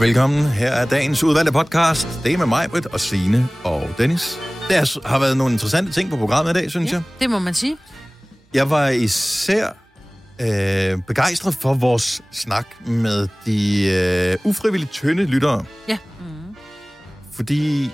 Velkommen. Her er dagens udvalgte podcast. Det er med mig, Britt og Signe og Dennis. Der har været nogle interessante ting på programmet i dag, synes ja. jeg. Det må man sige. Jeg var især øh, begejstret for vores snak med de øh, ufrivilligt tynde lyttere. Ja. Mm. Fordi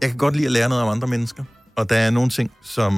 jeg kan godt lide at lære noget om andre mennesker. Og der er nogle ting, som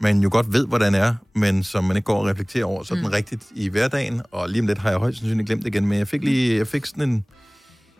man jo godt ved, hvordan er, men som man ikke går og reflekterer over sådan mm. rigtigt i hverdagen. Og lige om lidt har jeg højst sandsynligt glemt det igen, men jeg fik lige jeg fik sådan en,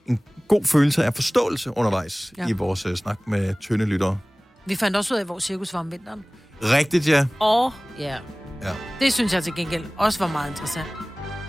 en god følelse af forståelse undervejs ja. i vores uh, snak med tynde lyttere. Vi fandt også ud af, hvor cirkus var om vinteren. Rigtigt, ja. Og ja. ja. Det synes jeg til gengæld også var meget interessant.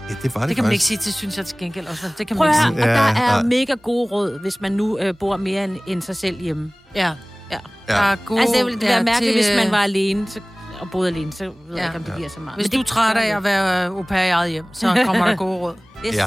Ja, det var det Det kan man ikke sige, det synes jeg til gengæld også. Det kan Prøv man ikke høre, sige. og der Ja, er ja. mega gode råd, hvis man nu øh, bor mere end, end sig selv hjemme. Ja. Ja. Der er gode, Altså, det ville være ja, mærkeligt, til, hvis man øh, var alene så, og boede alene, så ved jeg Ja. ikke, om det giver så meget. Hvis Men du er det træt af at være au pair i eget hjem, så kommer der gode råd. Yes. Ja.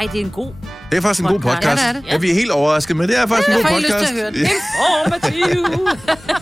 Ej, det er en god. Det er faktisk en god Podcast. podcast. Ja, det er det. Ja, vi er helt overrasket, men det er faktisk en Jeg god får helt podcast. lyst til at høre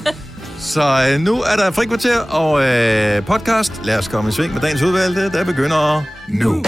den. Så øh, nu er der frikvarter og øh, podcast. Lad os komme i sving med dagens udvalgte, der begynder nu.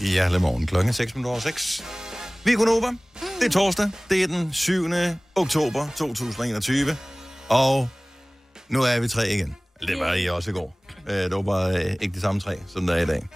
God hjertelig morgen. Klokken er 6 minutter over 6. Vi er Gunova. Det er torsdag. Det er den 7. oktober 2021. Og nu er vi tre igen. Det var I også i går. Øh, Det var bare øh, ikke de samme tre, som der er i dag.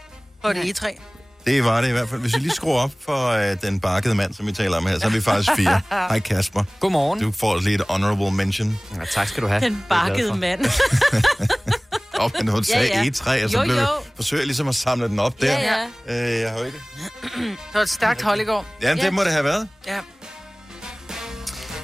Og det er E3. Det var det i hvert fald. Hvis vi lige skruer op for øh, den bakkede mand, som vi taler om her, så er vi faktisk fire. Hej Kasper. Godmorgen. Du får lige et honorable mention. Ja, tak skal du have. Den er bakkede for. mand. Nå, men hun sagde ja, ja. E3, og så jo, blev, jo. forsøger jeg ligesom at samle den op der. Ja, ja. Øh, jeg har jo ikke... det var et stærkt hold i går. Ja, det må det have været. Ja.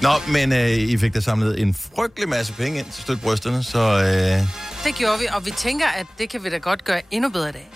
Nå, men øh, I fik da samlet en frygtelig masse penge ind til støtte brysterne, så... Øh... Det gjorde vi, og vi tænker, at det kan vi da godt gøre endnu bedre i dag.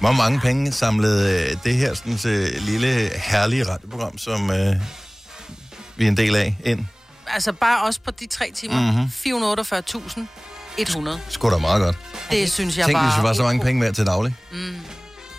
Hvor mange penge samlede øh, det her sådan, så lille, herlige radioprogram, som øh, vi er en del af, ind? Altså bare også på de tre timer. Mm-hmm. 448.000. 100. Sgu da meget godt. Det synes jeg Tænk, bare... Tænk, hvis vi var så mange penge mere til daglig. Mm.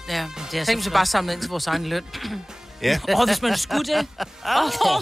Ja, det er Tænk, hvis vi bare samlede ind til vores egen løn. ja. Åh, oh, hvis man skulle det. Oh.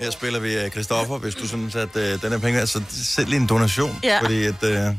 Her spiller vi øh, Kristoffer, hvis du synes, at uh, den her penge er, så sæt lige en donation, ja. fordi at... Øh, uh,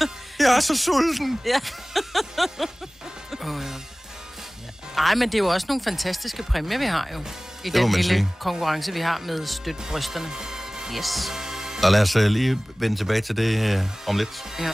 jeg er så sulten. Ja. oh, ja. Ej, men det er jo også nogle fantastiske præmier, vi har jo. I det den lille sige. konkurrence, vi har med støtbrysterne. Yes. Og lad os uh, lige vende tilbage til det uh, om lidt. Ja.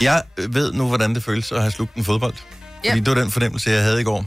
Jeg ved nu, hvordan det føles at have slugt en fodbold. Ja. Fordi det var den fornemmelse, jeg havde i går.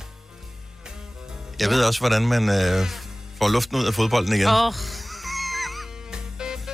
Jeg ved også, hvordan man uh, får luften ud af fodbolden igen. Åh,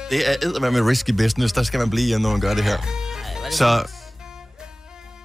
Det er eddermame med risky business. Der skal man blive hjemme, når man gør det her. Så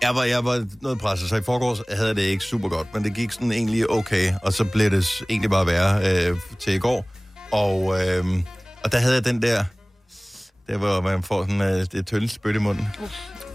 jeg var, jeg var noget presset, så i forgårs havde jeg det ikke super godt, men det gik sådan egentlig okay, og så blev det egentlig bare værre øh, til i går. Og, øh, og der havde jeg den der, der hvor man får sådan øh, det tynde spyt i munden.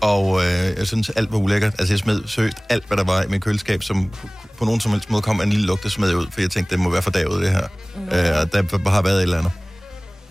Og øh, jeg synes, alt var ulækkert. Altså, jeg smed seriøst alt, hvad der var i mit køleskab, som på nogen som helst måde kom en lille lugt, der smed ud, for jeg tænkte, det må være for daget, det her. Mm. Øh, og der har været et eller andet.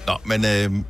Nå, men øh,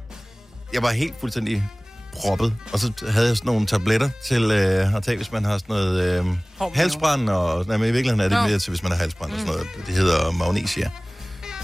jeg var helt fuldstændig proppet, og så havde jeg sådan nogle tabletter til øh, at tage, hvis man har sådan noget øh, halsbrand, og nej, men i virkeligheden er det mere til, hvis man har halsbrand og sådan noget. Det hedder magnesia.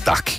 Dak.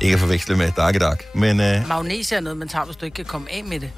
Ikke at forveksle med dark dak, men... Øh, Magnesia er noget, man tager, hvis du ikke kan komme af med det.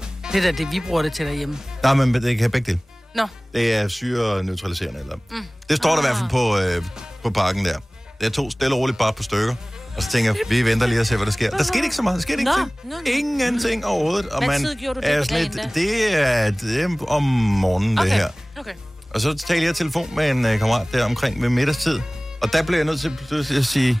Det er da det, vi bruger det til derhjemme. nej, men det kan begge dele. Nå, Det er syreneutraliserende. Eller. Mm. Det står der i hvert fald på, øh, på pakken der. Jeg tog stille og roligt bare på stykker. Og så tænker jeg, vi venter lige og ser, hvad der sker. Der skete ikke så meget. Der skete ingenting. nå, nå. Ingenting overhovedet. Og Hvad man tid gjorde du det er sådan lidt, det, er, det er om morgenen, det Okay. her. okay. Og så talte jeg i telefon med en øh, kammerat der omkring ved middagstid. Og der blev jeg nødt til pludselig at sige,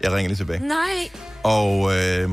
jeg ringer lige tilbage. Nej. Og øh,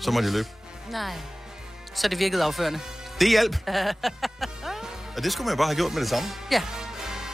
så måtte jeg løbe. Nej. så det virkede afførende. Det hjalp. og det skulle man jo bare have gjort med det samme. Ja.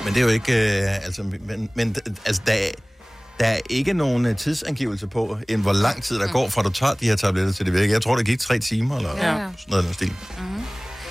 Men det er jo ikke... Øh, altså, men, men altså, der, er- der er ikke nogen øh, tidsangivelse på, end hvor lang tid der går, fra du tager de her tabletter til det virker. Jeg tror, det gik tre timer, eller Ja. sådan noget af den stil.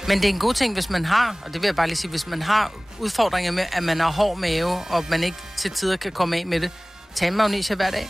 Men det er en god ting, hvis man har, og det vil jeg bare lige sige, hvis man har udfordringer med, at man har hård mave, og man ikke til tider kan komme af med det, tag en magnesia hver dag.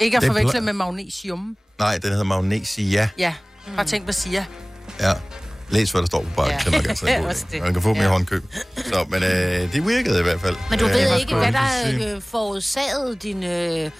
Ikke at Det er forveksle bl- med magnesium. Nej, den hedder magnesia. Ja, bare tænk på siger. Ja. Læs, hvad der står på bakken, Ja. ja. så nok altså en god Også idé. det. Man kan få dem ja. håndkøb. Så, men øh, det virkede i hvert fald. Men du Øh, ved jeg ikke, hvad der øh, forårsagede din, øh,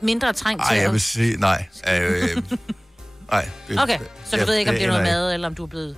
Mindre trængt Ej, til jeg at... vil sige, nej. Øh, nej. Det, Okay, så du jeg- ved ikke, om det er noget aner jeg mad, eller om du er blevet...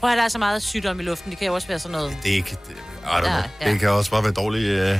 Prøv at høre, der er så meget sygdom i luften. Det kan jo også være sådan noget... Det er ikke... Det, I don't know. Ja, ja. Det kan også bare være dårlig øh,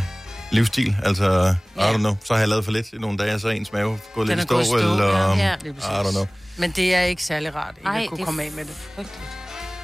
livsstil. Altså, I Ja. don't know. Så har jeg lavet for lidt i nogle dage, så er ens mave gået Den lidt i i stå, stå, eller... ja. Ja. I don't know. Men det er ikke særlig rart, ikke Ej, at kunne det komme af med det. Frygteligt.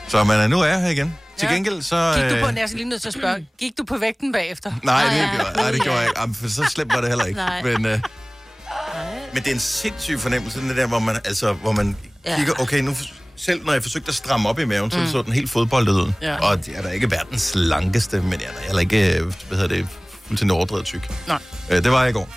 Så man er nu er her igen. Til Ja. gengæld, så... Gik du på, øh, jeg er lige nødt til at spørge, gik du på vægten bagefter? Nej, det ja. gjorde, jeg- nej, det gjorde jeg ikke. Jamen, for så slemt var det heller ikke. Nej. Men, øh, men det er en sindssyg fornemmelse, den der, hvor man, altså, hvor man Ja. kigger, okay, nu, selv når jeg forsøgte at stramme op i maven, så så den helt fodboldet ud. Ja. Og jeg er da ikke verdens slankeste, men jeg er da heller ikke, øh, hvad hedder det, fuldstændig overdrevet tyk. Nej. Øh, det var jeg i går.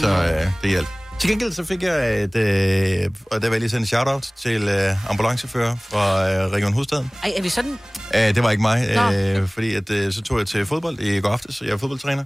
Så øh, det hjalp. Til gengæld så fik jeg et, øh, og der vil jeg lige sende en shout-out til øh, ambulancefører fra øh, Region Hovedstaden. Ej, er vi sådan... Uh, det var ikke mig, øh, fordi at, øh, så tog jeg til fodbold i går aftes, så jeg er fodboldtræner.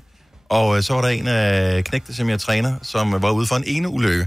Og øh, så var der en af knægte, som jeg træner, som var ude for en ene ulykke.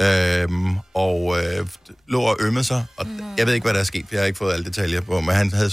Øhm, og øh, lå og ømmede sig. Og mm. jeg ved ikke, hvad der er sket, for jeg har ikke fået alle detaljer på, men han havde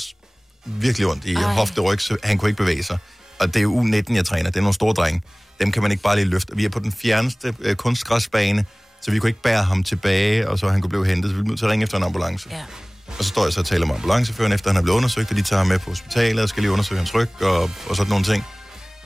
virkelig ondt i hofte og ryg, så han kunne ikke bevæge sig. Og det er jo U19, jeg træner. Det er nogle store drenge. Dem kan man ikke bare lige løfte. Vi er på den fjerneste øh, kunstgræsbane, så vi kunne ikke bære ham tilbage, og så han kunne blive hentet. Så vi blev nødt til at ringe efter en ambulance. Ja. Og så står jeg så og taler med ambulanceføren, efter han er blevet undersøgt, og de tager ham med på hospitalet, og skal lige undersøge hans ryg, og, og sådan nogle ting.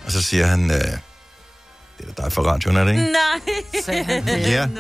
Og så siger han, øh, det er da dig fra radioen, er det ikke? Nej. Sagde han det. Ja. Han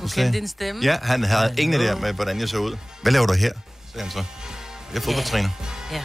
kunne kende din stemme. Ja, han havde ingen idé med, hvordan jeg så ud. Hvad laver du her? sagde han så. Jeg er fodboldtræner. Ja,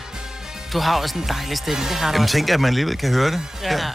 Du har også en dejlig stemme. det har du Jamen også. tænk, at man alligevel kan høre det. Ja. Ja.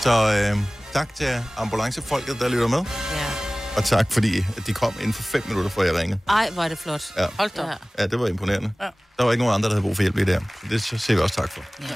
Så øh, tak til ambulancefolket, der lytter med. ja. Og tak, fordi at de kom inden for fem minutter, før jeg ringede. Ej, hvor er det flot. Ja. Hold da. Ja. Ja, det var imponerende. Ja. Der var ikke nogen andre, der havde brug for hjælp i det her. Så det siger vi også tak for. Ja.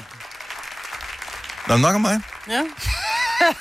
Nå, nok om mig. Ja.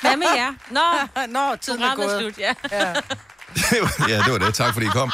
Hvad med jer? Nå, Nå, tiden er gået. slut, ja. Ja. Det var- ja, det var det. Tak fordi I kom.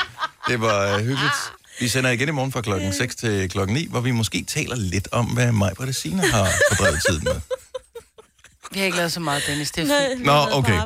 Det var uh, hyggeligt. Vi sender igen i morgen fra klokken 6 til klokken 9, hvor vi måske taler lidt om, hvad mig og Signe har fordrevet tiden med. Vi har ikke lavet så meget, Dennis. Det er Nej, fint. Nå, på okay.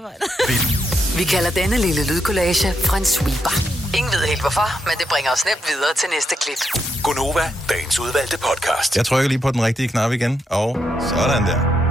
Vi kalder denne lille lydkollage Frans sweeper. Ingen ved helt hvorfor, men det bringer os nemt videre til næste klip. Gonova, dagens udvalgte podcast. Jeg trykker lige på den rigtige knap igen, og sådan der.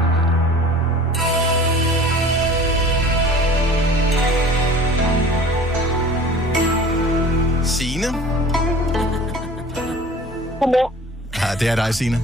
Godmorgen. Ja, det er dig, Signe.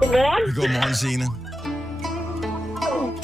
Godmorgen. Godmorgen, Signe.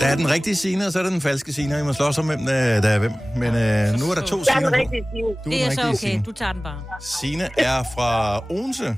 Der er den rigtige Signe, og så er der den falske Signe. Vi må slås om, hvem der der er hvem. Men øh, nu er der to Jeg er Signe den på. rigtige Signe. Du Det er så okay. Signe. Du tager den bare. Signe er fra Odense.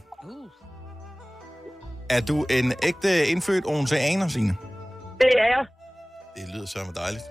Er du en ægte indfødt odenseaner, Signe? Det er jeg. Det lyder så dejligt.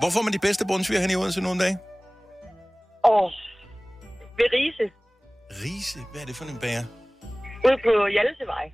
Hvor får man de bedste bundsviger hen i Odense nogle dage? Og ved Riese, Rise. Hvad er det for en bager? Ude på Hjalsevej.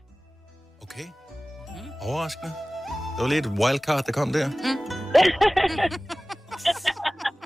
Okay. Overraskende. Det var lidt et wildcard, der kom der.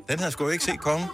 Den har jeg sgu ikke set komme.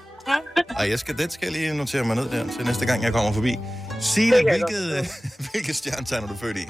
Ej, jeg skal, den skal jeg lige notere mig ned der til næste gang, jeg kommer forbi. Kan jeg hvilket, hvilket stjernetegn er du født i?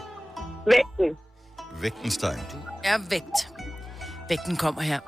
Vægten. Vægtens tegn. er vægt. Vægten kommer her.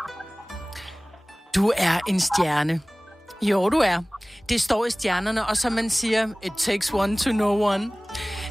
Du er en stjerne. Jo, du er. Det står i stjernerne, og som man siger, it takes one to know one.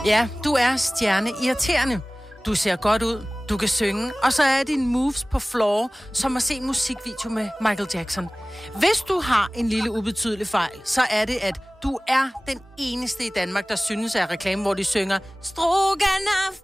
Ja, du er stjerne irriterende. Du ser godt ud, du kan synge, og så er dine moves på floor, som at se musikvideo med Michael Jackson. Hvis du har en lille ubetydelig fejl, så er det, at du er den eneste i Danmark, der synes, at reklame, hvor de synger Stroganoff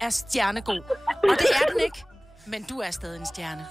er stjernegod. Og det er den ikke, men du er stadig en stjerne.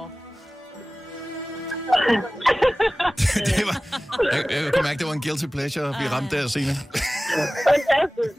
det var, jeg, jeg kan mærke, det var en guilty pleasure, vi ramte der, Signe. Fantastisk.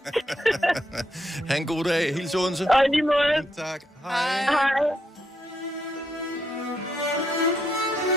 ha' en god dag. Hils Odense. Og lige måde. Tak. Hej. Hej.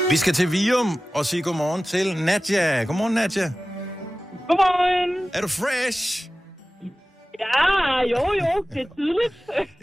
Vi skal til Vium og sige godmorgen til Nadja. Godmorgen, Nadja. Godmorgen. Er du fresh? Ja, jo, jo. Det er tidligt.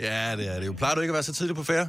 Ja, det er det jo. Plejer du ikke at være så tidligt på ferie?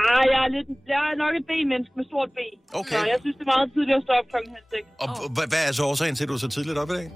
Nej, jeg er, lidt, jeg er nok et B-menneske med stort B. Okay. Så jeg synes, det er meget tidligt at stå op klokken halv seks. Og oh. hvad, hvad er så årsagen til, at du er så tidligt op i dag?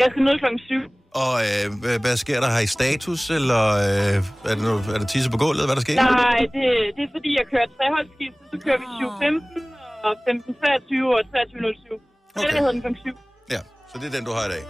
Jeg skal møde klokken syv. Og øh, hvad, hvad sker der? Har I status, eller øh, er, det noget, er der tisse på gulvet? Hvad er der sker? Nej, det, det er fordi, jeg kører treholdsskift, så kører vi 7.15 og 15.23 og 23.07. Okay. Det er, hedder den klokken syv. Ja, så det er den, du har i dag.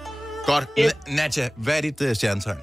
Godt. Yes. Na- Nadja, hvad er dit uh, stjernetegn?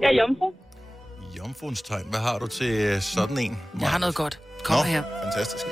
Jeg er jomfru. Jomfruens Hvad har du til øh, sådan en? Jeg har noget godt. Kom Nå, her. fantastisk.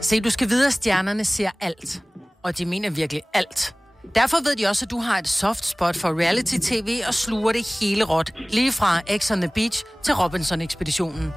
Se, du skal vide, at stjernerne ser alt. Og de mener virkelig alt. Derfor ved de også, at du har et soft spot for reality-tv og sluger det hele råt. Lige fra X on the Beach til Robinson-ekspeditionen.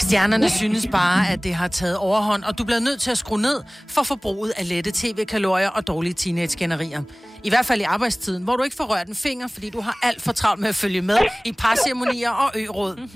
Stjernerne synes bare, at det har taget overhånd, og du bliver nødt til at skrue ned for forbruget af lette tv-kalorier og dårlige teenage-gennerier. I hvert fald i arbejdstiden, hvor du ikke får rørt en finger, fordi du har alt for travlt med at følge med i parceremonier og ø-råd.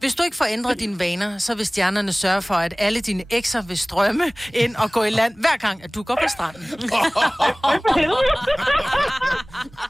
Hvis du ikke får ændret dine vaner, så vil stjernerne sørge for, at alle dine ekser vil strømme ind og gå i land, hver gang, at du går på stranden. For helvede.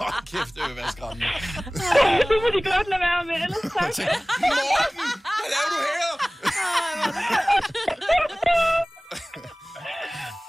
Åh, kæft, det vil være skræmmende. Nu må de godt lade være med, ellers tak. Morten, hvad laver du her?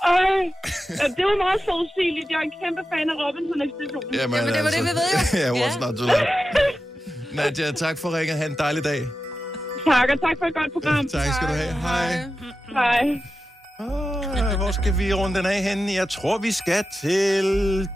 Ej, ja, det var meget forudsigeligt. Jeg er en kæmpe fan af Robinson-ekspeditionen. Jamen, Jamen, det var det, vi ved jo. ja, what's not to like. Nadia, tak for ringet. Ha' en dejlig dag. Tak, og tak for et godt program. Tak skal du have. Hej. Hej. Oh, hvor skal vi runde den af henne? Jeg tror, vi skal til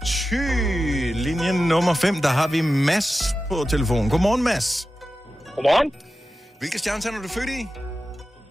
Thy. Linje nummer 5, der har vi Mads på telefonen. Godmorgen, Mads. Godmorgen. Hvilke stjernetegn er du født i?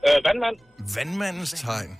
Øh, vandmand. Vandmandens tegn.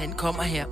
Den kommer her.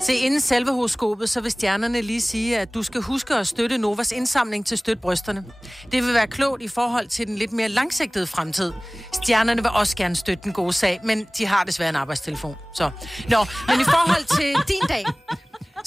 Se, inden selve horoskopet, så vil stjernerne lige sige, at du skal huske at støtte Novas indsamling til støt brysterne. Det vil være klogt i forhold til den lidt mere langsigtede fremtid. Stjernerne vil også gerne støtte den gode sag, men de har desværre en arbejdstelefon. Så. Nå, men i forhold til din dag,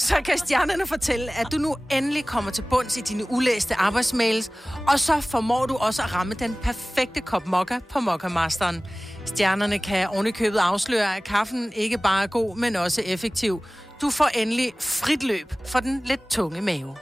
så kan stjernerne fortælle, at du nu endelig kommer til bunds i dine ulæste arbejdsmails, og så formår du også at ramme den perfekte kop mokka på Mokka Masteren. Stjernerne kan ovenikøbet afsløre, at kaffen ikke bare er god, men også effektiv. Du får endelig frit løb for den lidt tunge mave.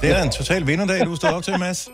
Det er da en total vinderdag, du står op til, Mads.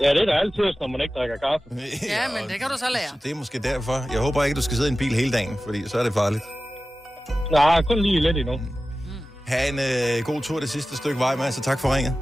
Ja, det er da altid, når man ikke drikker kaffe. Ja, men det kan du så lære. Det er måske derfor. Jeg håber ikke, du skal sidde i en bil hele dagen, fordi så er det farligt. Nej, kun lige lidt endnu. Ha' en øh, god tur det sidste stykke vej, Mads, og tak for ringet.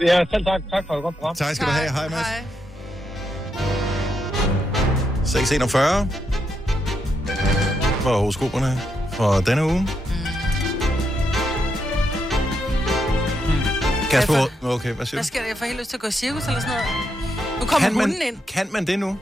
Ja, selv tak. Tak for et godt program. Tak skal du have. Hej, Mads. 641 for horoskoperne for denne uge. Kasper, okay, hvad siger Hvad du? sker der? Jeg får helt lyst til at gå i cirkus eller sådan noget. Nu kommer Kan man, hunden ind. kan man det nu?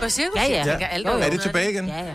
Gå i cirkus? Ja, ja. Alt jo. Er det tilbage igen? Ja, ja.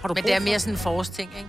Har du Men det er mere sådan en forårsting, ikke?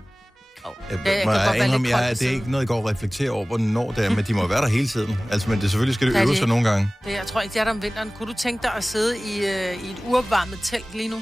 Jeg, jeg må indrømme, lidt jeg, kold det er ikke noget, jeg går og reflekterer over, hvornår det er, men de må være der hele tiden. Altså, men det selvfølgelig skal det Nej, øve det sig nogle gange. Det, jeg tror ikke, det er der om vinteren. Kunne du tænke dig at sidde i, øh, i et uopvarmet telt lige nu?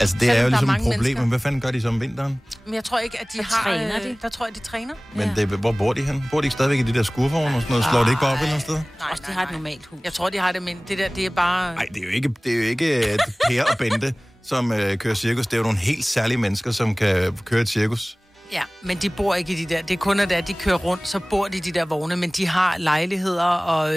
Altså, det er Selvom jo er ligesom et problem, mennesker. men hvad fanden gør de så om vinteren? Men jeg tror ikke, at de Der har... træner øh, de. Der tror jeg, de træner. Men Ja. det, hvor bor de hen? Bor de ikke stadigvæk i de der skurvogne og sådan noget? Slår det ikke bare op et eller andet sted? Nej, Også, de har et normalt hus. Jeg tror, de har det, men det der, det er bare... Nej, det er jo ikke, det er jo ikke øh, Per og Bente, som øh, kører cirkus. Det er jo nogle helt særlige mennesker, som kan køre et cirkus. Ja, men de bor ikke i de der... Det er kun, at de kører rundt, så bor de i de der vogne, men de har lejligheder og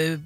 øh, øh,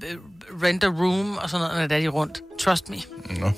rent a room og sådan noget, når der er de rundt. Trust me. Nå.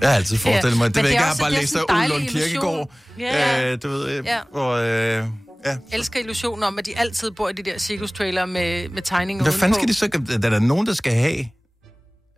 Jeg har altid forestillet mig, Ja, det ved jeg er ikke, jeg har bare læst af Ulund Kirkegård. Ja. Øh, du ved, øh, Ja. hvor, øh, ja. elsker illusionen om, at de altid bor i de der cirkustrailer med, med tegninger Hvad fanden skal de så... Der er der nogen, der skal have...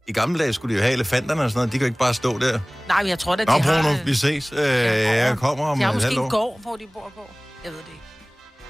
I gamle dage skulle de jo have elefanterne og sådan noget. De kan ikke bare stå der. Nej, men jeg tror da, de Nå, har... Bruno, vi ses. Øh, jeg kommer om de har måske en år. gård, hvor de bor på. Jeg ved det ikke.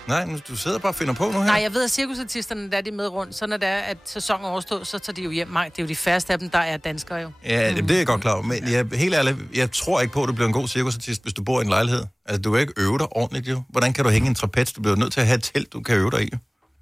Nej, nu- du sidder bare og finder på nu her. Nej, jeg ved, at cirkusartisterne, der er de med rundt, så når det er, at sæsonen er overstået, så tager de jo hjem. Nej, det er jo de færreste af dem, der er danskere jo. Ja, det, det er jeg godt klar over. Men jeg, helt ærligt, jeg tror ikke på, at du bliver en god cirkusartist, hvis du bor i en lejlighed. Altså, du kan ikke øve dig ordentligt, jo. Hvordan kan du hænge en trapez? Du bliver nødt til at have et telt, du kan øve dig i.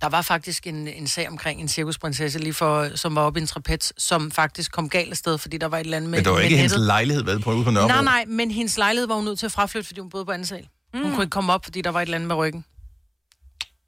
Der var faktisk en, en sag omkring en cirkusprinsesse, lige for, som var oppe i en trapez, som faktisk kom galt af sted, fordi der var et eller andet med, Men det var med ikke hendes nettet. lejlighed, vel, på ude på Nørrebro? Nej, nej, men hendes lejlighed var hun nødt til at fraflytte, fordi hun boede på anden sal. Hun kunne ikke komme op, fordi der var et eller andet med ryggen.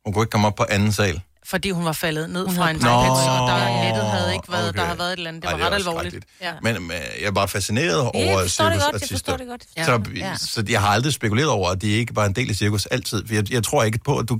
Hun kunne ikke komme op på anden sal. Fordi hun var faldet ned Hun fra en trapez, og der nettet havde ikke været, okay. der havde været et eller andet. Det Ej, var ret alvorligt. Ja. Men, men jeg er bare fascineret over det godt, jeg cirkusartister. forstår det godt. Ja. Så, Ja. så jeg har aldrig spekuleret over, at de ikke bare er en del af cirkus altid. For jeg, jeg tror ikke på, at du,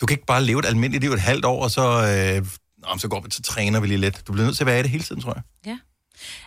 du kan ikke bare leve et almindeligt liv et halvt år, og så, øh, nå, så går vi, så træner vi lige lidt. Du bliver nødt til at være i det hele tiden, tror jeg. Ja.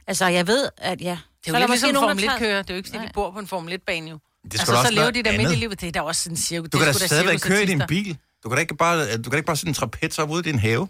Altså, jeg ved, at ja... Det er jo lidt ligesom Formel 1-kører. Det er jo ikke, fordi de Nej. bor på en Formel 1-bane jo. Det skal altså, også så lever være de der andet. midt i livet. Det er da også en cirkus. Du kan da stadigvæk køre i din bil. Du kan da ikke bare, du kan da ikke bare sætte en trapez op ude i din have.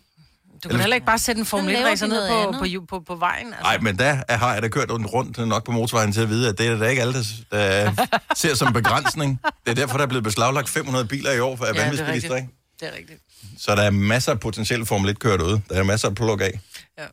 Du kan heller ikke bare sætte en Formel Så laver 1-racer de ned på, andet. på, på, på vejen. Altså. Nej, men der er- har jeg da kørt rundt nok på motorvejen til at vide, at det er da ikke alle, der, der ser som begrænsning. Det er derfor, der er blevet beslaglagt 500 biler i år for er vanvidsbilister, ikke? Det er rigtigt. Så der er masser af potentielle Formel 1 derude. Der er masser at plukke af. Ja.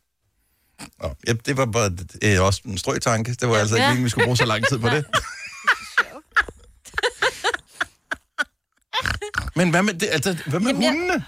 Nå, ja, det var bare øh, også en strøtanke. Det var ja. altså ikke Ja. meningen, vi skulle bruge så lang tid på det. Men hvad med, det, altså, hvad med Jamen, jeg- hundene?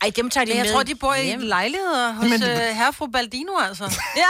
Ej, dem tager de Men jeg med tror, de bor i hjem. lejligheder hos Men- Men... uh, herre fru Baldino, altså. Ja.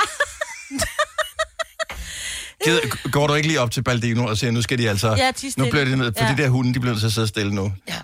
Gider, går du ikke lige op til Baldino og siger, nu skal de altså... Ja, de er nu stille. bliver de ned, for Ja. de der hunde, de bliver nødt til at sidde stille nu. Ja.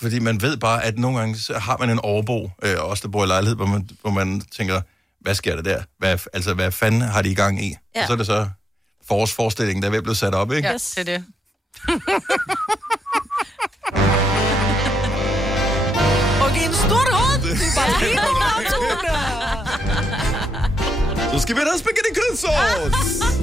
Fordi man ved bare, at nogle gange så har man en overbo, øh, også der bor i lejlighed, hvor man, hvor man tænker, hvad sker der der? Hvad, altså, hvad fanden har de i gang i? Ja. Og så er det så forårsforestillingen, der er ved at blive sat op, ikke? Ja, det er det. okay, en stor hund! Det er Baldino, Så skal vi have spaghetti kødsovs!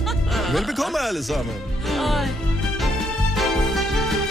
Velbekomme alle sammen.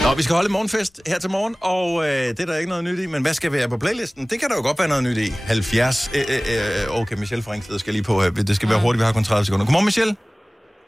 Nå, vi skal holde morgenfest her til morgen, og øh, det er der ikke noget nyt i, men hvad skal være på playlisten? Det kan der jo godt være noget nyt i. 70. Øh, øh, øh, okay, Michelle fra Ringsted skal lige på. Øh, det skal være hurtigt, vi har kun 30 sekunder. Godmorgen, Michelle.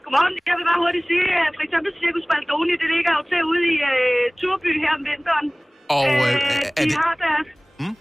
Godmorgen. Jeg vil bare hurtigt sige, at for eksempel Circus Baldoni, det ligger jo til ude i øh, Turby her om vinteren. Og øh, Øh, er de det... har deres... Mm?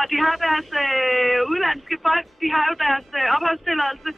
Og de har deres øh, udlandske folk, de har jo deres øh, opholdstilladelse.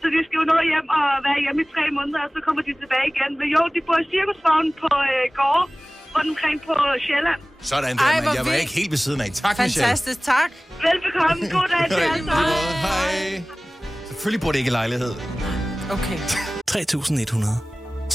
Så de skal jo nå hjem og være hjemme i tre måneder, og så kommer de tilbage igen. Men jo, de bor i cirkusvognen på øh, gårde rundt omkring på Sjælland. Sådan der, Ej, men jeg var vildt. ikke helt ved siden af. Tak, Fantastisk, tak. Velbekomme. God dag til jer. Michelle. Hej. Selvfølgelig bor det ikke i lejlighed. Okay. 3100.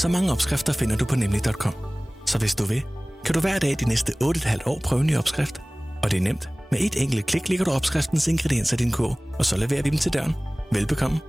Så mange opskrifter finder du på nemlig.com. Så hvis du vil, kan du hver dag de næste 8,5 år prøve en ny opskrift. Og det er nemt. Med et enkelt klik ligger du opskriftens ingredienser i din kog, og så leverer vi dem til døren. Velbekomme.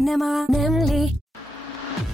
Nemmer, nemlig.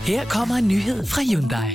Her kommer en nyhed fra Hyundai.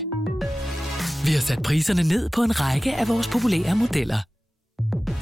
Vi har sat priserne ned på en række af vores populære modeller.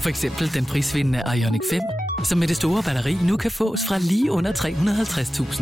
For eksempel den prisvindende Ioniq 5, som med det store batteri nu kan fås fra lige under 350.000.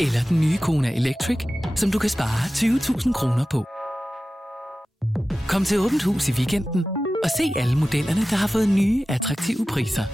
Eller den nye Kona Electric, som du kan spare 20.000 kroner på. Kom til Åbent Hus i weekenden og se alle modellerne, der har fået nye, attraktive priser.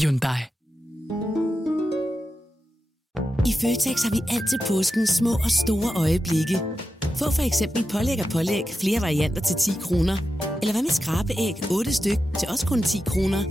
Hyundai. I Føtex har vi altid påsken små og store øjeblikke. Få for eksempel pålæg og pålæg flere varianter til 10 kroner. Eller hvad med skrabeæg 8 styk til også kun 10 kroner.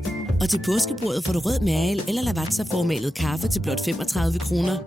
Og til påskebordet får du rød mal eller lavatserformalet kaffe til blot 35 kroner.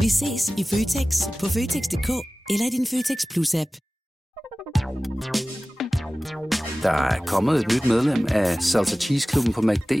Vi ses i Føtex på Føtex.dk eller i din Føtex Plus-app. Der er kommet et nyt medlem af Salsa Cheese Klubben på MACD.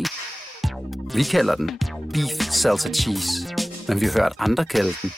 Vi kalder den Beef Salsa Cheese, men vi har hørt andre kalde den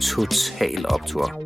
Total Optor.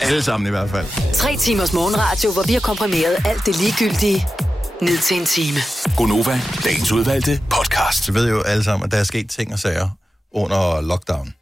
Alle sammen i hvert fald. Tre timers morgenradio, hvor vi har komprimeret alt det ligegyldige ned til en time. Gonova, dagens udvalgte podcast. Vi ved jo alle sammen, at der er sket ting og sager under lockdown.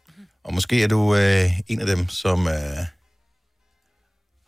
Og måske er du øh, en af dem, som øh,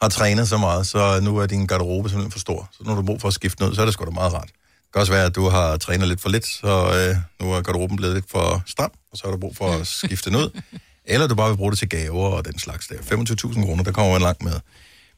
har trænet så meget, så nu er din garderobe simpelthen for stor. Så har du brug for at skifte noget, så er det sgu da meget rart. Det kan også være, at du har trænet lidt for lidt, så øh, nu er garderoben blevet lidt for stram, og så har du brug for at skifte den ud. Eller du bare vil bruge det til gaver og den slags der. 25.000 kroner, der kommer man langt med.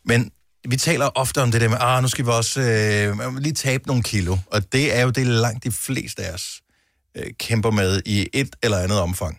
Men vi taler ofte om det der med, ah, nu skal vi også øh, lige tabe nogle kilo. Og det er jo det langt de fleste af os øh, kæmper med i et eller andet omfang.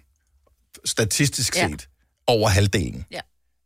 Statistisk Ja. set over halvdelen. Ja.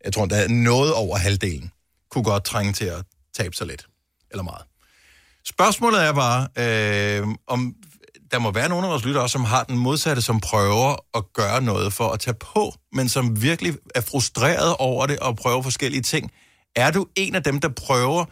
Jeg tror, der er noget over halvdelen, kunne godt trænge til at tabe sig lidt. Eller meget. Spørgsmålet er bare, øh, om der må være nogle af vores lyttere, som har den modsatte, som prøver at gøre noget for at tage på, men som virkelig er frustreret over det og prøver forskellige ting. Er du en af dem, der prøver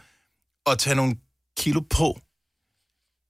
at tage nogle kilo på?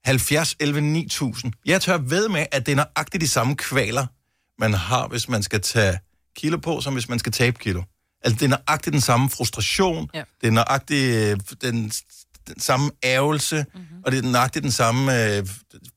70, 11, 9000. Jeg tør ved med, at det er nøjagtigt de samme kvaler, man har, hvis man skal tage kilo på, som hvis man skal tabe kilo. Altså, det er nøjagtigt den samme frustration, Ja. det er nøjagtigt øh, den, den samme ærgelse, mm-hmm. og det er nøjagtigt den samme øh,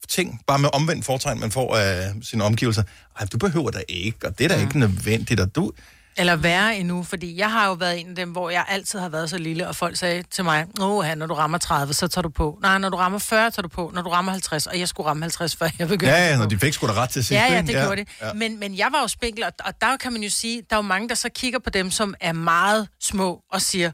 ting, bare med omvendt fortegn, man får af sine omgivelser. Ej, du behøver da ikke, og det er da mm. ikke nødvendigt, og du... Eller værre endnu, fordi jeg har jo været en af dem, hvor jeg altid har været så lille, og folk sagde til mig, Åh, når du rammer 30, så tager du på. Nej, når du rammer 40, tager du på. Når du rammer 50, og jeg skulle ramme 50, før jeg begyndte Ja, ja, når de fik sgu da ret til sidst. Ja, ja, det gjorde det. Ja. Men, men jeg var jo spinkel, og, og der kan man jo sige, der er jo mange, der så kigger på dem, som er meget små, og siger,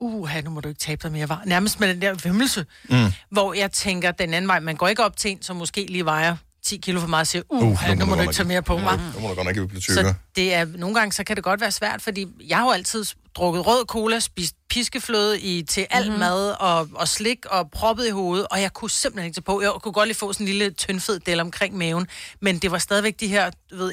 uh, nu må du ikke tabe dig mere. Var. Nærmest med den der vimmelse, Mm. hvor jeg tænker den anden vej. Man går ikke op til en, som måske lige vejer 10 kilo for meget, og siger, uh, Uh, uh nu, må du ikke tage mere på mig. Nu må du godt nok ikke blive tykkere. Det er, nogle gange så kan det godt være svært, fordi jeg har jo altid drukket rød cola, spist piskefløde i, til alt Mhm. mm-hmm. mad og, og slik og proppet i hovedet, og jeg kunne simpelthen ikke tage på. Jeg kunne godt lige få sådan en lille tyndfed del omkring maven, men det var stadigvæk de her, du ved,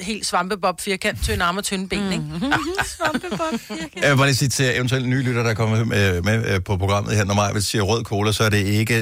helt svampebob, firkant, tynde arme og tynde ben, ikke? Mhm. svampebob, firkant. Jeg vil bare lige sige til eventuelt nye lytter, der kommer med, med øh, på programmet her, når mig siger rød cola, så er det ikke,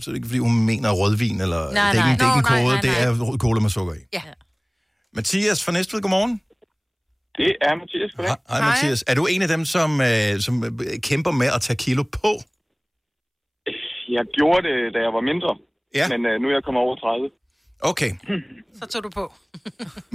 så er det ikke fordi hun mener rødvin, eller Nej, det er ikke, nej. en- det er ikke Nå, en nej, kode, nej, det er rød cola med sukker i. Ja. Mathias fra Næstved, godmorgen. Det er Mathias, goddag. Hej, Mathias. Er du en af dem, som, øh, som øh, kæmper med at tage kilo på? Jeg gjorde det, da jeg var mindre. Ja. Men øh, nu er jeg kommet over 30. Okay. Så tog du på.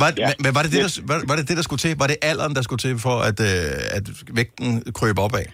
Var, ja. men, var, det det, der, var, var det det, der skulle til? Var det alderen, der skulle til for, at, øh, at vægten krøb opad?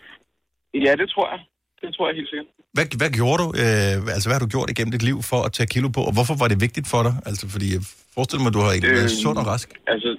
Ja, det tror jeg. Det tror jeg helt sikkert. Hvad, hvad gjorde du? Øh, altså, hvad har du gjort igennem dit liv for at tage kilo på? Og hvorfor var det vigtigt for dig? Altså, fordi jeg forestiller mig, at du har egentlig været Øhm, sund og rask. Altså,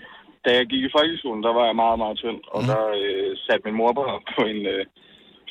da jeg gik i folkeskolen, der var jeg meget, meget tynd. Og Mhm. mm. der øh, satte min mor på, på en øh,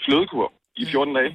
flødekur i 14 dage.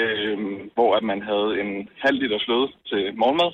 Øh, hvor at man havde en halv liter fløde til morgenmad,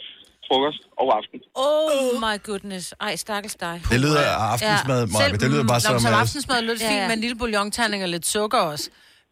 frokost og aften. Oh my goodness. Ej, stakkels dig. Det lyder af aftensmad, ja. Maja, det lyder bare som... som øh, aftensmad lød det Ja, fint med en lille bouillonterning og lidt sukker også.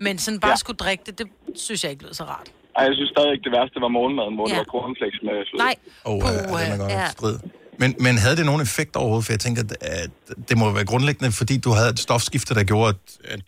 Men sådan bare Ja. skulle drikke det, det synes jeg ikke lød så rart. Ej, jeg synes stadig ikke, det værste var morgenmaden, hvor ja. Det var cornflakes med fløde. Nej. Åh, oh, ja, den er godt ja. strid. Men, men havde det nogen effekt overhovedet? For jeg tænker, at, det må være grundlæggende, fordi du havde et stofskifte, der gjorde, at, at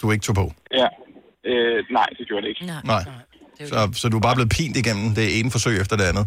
du ikke tog på. Ja. Øh, nej, det gjorde det ikke. Nej. Nej. Så, så du er bare blevet pint igennem det ene forsøg efter det andet.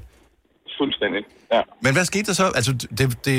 Fuldstændig, ja. Men hvad skete der så? Altså, det, det,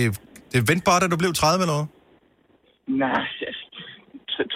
det vendte bare, da du blev 30 eller noget? Nej, altså,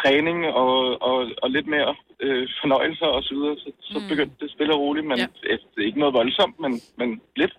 træning og, og, og lidt mere øh, fornøjelser og så videre, så, så mm. begyndte det stille og roligt, men ja. det er ikke noget voldsomt, men, men lidt.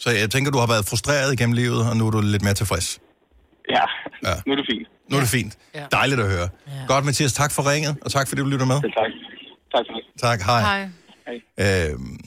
Så jeg tænker, du har været frustreret igennem livet, og nu er du lidt mere tilfreds. Ja, Ja. nu er det fint. Nu er det fint. Ja. Dejligt at høre. Godt, Mathias. Tak for ringet, og tak fordi du lytter med. Selv tak. Tak for det. Tak, hej. Hej. Øhm,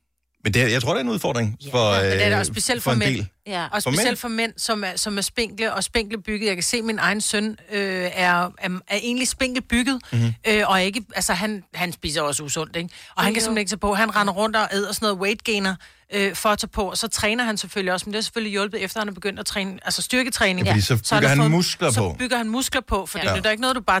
men det, er- jeg tror, det er en udfordring for, Men det er det øh, også specielt for for mænd. Ja. Og For specielt mænd? for mænd, som er, som er spinkle og spinkle bygget. Jeg kan se, at min egen søn øh, er, er, er egentlig spinkle bygget, Mhm. mm-hmm. øh, og ikke, altså han, han spiser også usundt, ikke? Og han kan simpelthen ikke tage på. Han render rundt og æder sådan noget weight gainer øh, for at tage på, og så træner han selvfølgelig også, men det har selvfølgelig hjulpet efter, han er begyndt at træne, altså styrketræning. Ja, fordi så bygger han fået- muskler så på. bygger han muskler på, for Ja. ja. det er ikke noget, du bare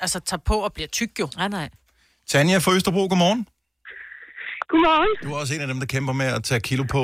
altså, tager på og bliver tyk jo. Nej, nej. Tanja fra Østerbro, godmorgen. Godmorgen. Du er også en af dem, der kæmper med at tage kilo på.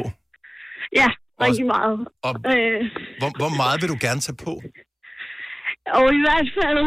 Ja, rigtig meget. Og Øh, hvor, hvor meget vil du gerne tage på? og i hvert fald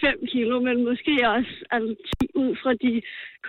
5 kilo, men måske også altså, 10 ud fra de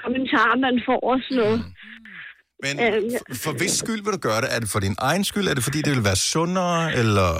kommentarer, man får og sådan noget. Men Øh, for hvis skyld vil du gøre det? Er det for din egen skyld? Er det fordi, det vil være sundere? Eller...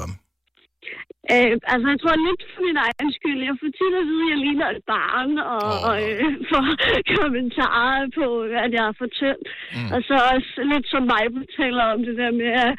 Øh, altså, jeg tror lidt for min egen skyld. Jeg får tit at vide, at jeg ligner et barn, og, oh. og øh, får kommentarer på, at jeg er for tynd. Mm. Og så også lidt som mig taler om det der med, at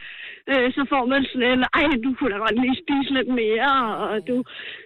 øh, så får man sådan en, ej, du kunne da godt lige spise lidt mere, og du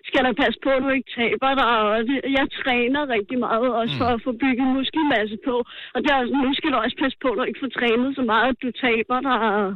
skal da passe på, at du ikke taber dig. Og det, jeg træner rigtig meget også for at få bygget muskelmasse på. Og der, nu skal du også passe på, at du ikke får trænet så meget, at du taber dig. Og,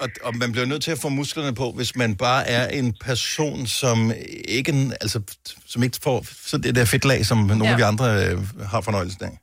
Og, og man bliver nødt til at få musklerne på, hvis man bare er en person, som ikke, altså, som ikke får så det der fedtlag, som nogle ja. af de andre øh, har fornøjelsen af.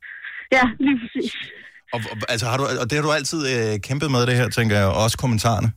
ja, lige præcis. Og, og, altså, har du, og det har du altid øh, kæmpet med det her, tænker jeg, og også kommentarerne.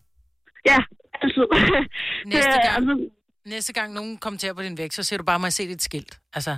Ja, altid. Næste Det gang, altså- næste gang nogen kommenterer på din vægt, så siger du bare, må jeg se dit skilt. Altså,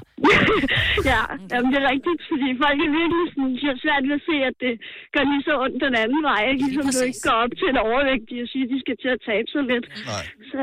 ja, jamen, det er rigtigt, fordi folk er virkelig sådan, har svært ved at se, at det gør lige så ondt den anden vej, ikke? ligesom du ikke går op til en overvægtig og siger, at de skal til at tabe sig lidt. Nej. Så,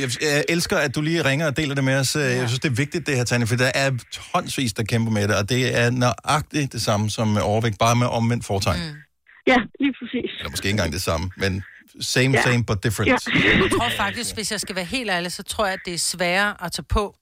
Jeg, elsker, at du lige ringer og deler det med os. Jeg synes, det er vigtigt, det her, Tanja, for der er tonsvis, der kæmper med det, og det er nøjagtigt det samme som med overvægt, bare med omvendt fortegn. Mm. ja, lige præcis. Eller måske ikke engang det samme, men same, Ja. same, but different. Ja. jeg tror faktisk, hvis jeg skal være helt ærlig, så tror jeg, at det er sværere at tage på.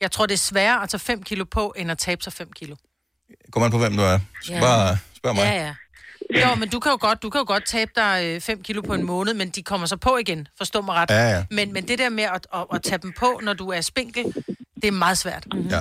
Jeg tror, det er sværere at tage 5 kilo på, end at tabe sig 5 kilo. Kom an på, hvem du er. Skal Ja. bare spørg mig. Ja, ja. Jo, men du kan jo godt, du kan jo godt tabe dig 5 kilo på en måned, men de kommer så på igen, forstå mig ret. Ja, ja. Men, men det der med at, at, at tage dem på, når du er spinkel, det er meget svært. Mm-hmm. Ja.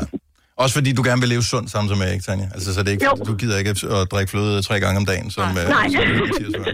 Også fordi du gerne vil leve sundt samtidig med, ikke, Tanja? Altså, så det er ikke, Jo. du gider ikke at drikke fløde tre gange om dagen, som, øh, Nej. som Mathias gør.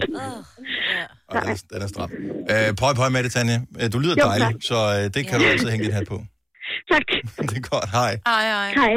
Og den, er, den er stram. Øh, prøv, prøv med det, Tanja. Øh, Du lyder Jo, dejlig, tak. så øh, det kan du altid hænge din hat på. Tak. det er godt. Hej. Hej, hej. Hej.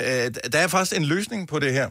Øh, der er faktisk en løsning på det her.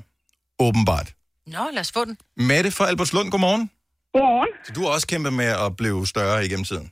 Åbenbart. Nå, lad os få den. Mette fra Albertslund, godmorgen. Godmorgen. Så du har også kæmpet med at blive større igennem tiden.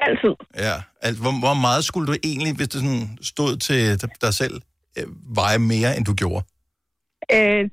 Altid. Ja. Altså, hvor, hvor meget skulle du egentlig, hvis du sådan stod til dig selv, øh, veje mere, end du gjorde? Øh,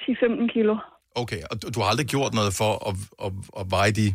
10-15 kilo. Okay, og du, du har aldrig gjort noget for at, at, at veje de...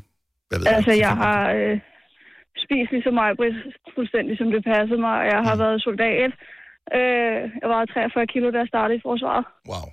Hvad ved Altså, jeg 10-15 har øh, spist ligesom mig, Britt, fuldstændig som det passede mig. Jeg har været soldat. Øh, jeg var 43 kilo, da jeg startede i forsvaret. Wow.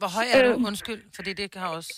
Hvor høj er du? Øh. Undskyld, fordi det kan også...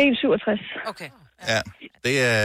1,67. Okay. Ja, det er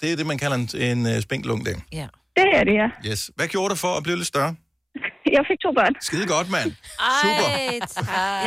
det, er det man kalder en, en uh, spinklung, det. Ja. Det er det, ja. Yes. Hvad gjorde du for at blive lidt større? Jeg fik to børn. Skide godt, mand. Super.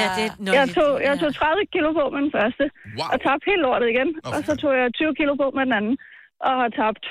Ja, det er Jeg tog, jeg tog 30 kilo på med den første, wow. og tabte helt lortet igen. Og så tog jeg 20 kilo på med den anden, og har tabt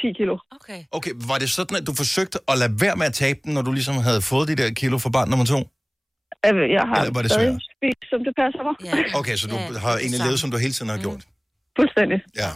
10 kilo. Okay. Okay, var det sådan, at du forsøgte at lade være med at tabe den, når du ligesom havde fået de der kilo for barn nummer to? Øh, Jeg har Eller var det stadig spist, som det passer mig. Ja. Okay, så du har egentlig levet, som du hele tiden har gjort? Fuldstændig. Ja.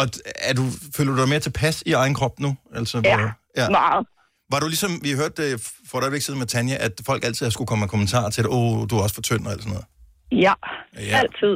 Og er du, føler du dig mere tilpas i egen krop nu? Altså, Ja, ja. meget. Var du ligesom, vi hørte det for et øjeblik siden med Tanja, at folk altid skulle komme med kommentarer til, at åh, oh, du er også for tynd og alt sådan noget. Ja, Ja. altid.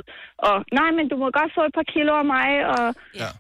Og nej, men du må godt få et par kilo af mig, og ja,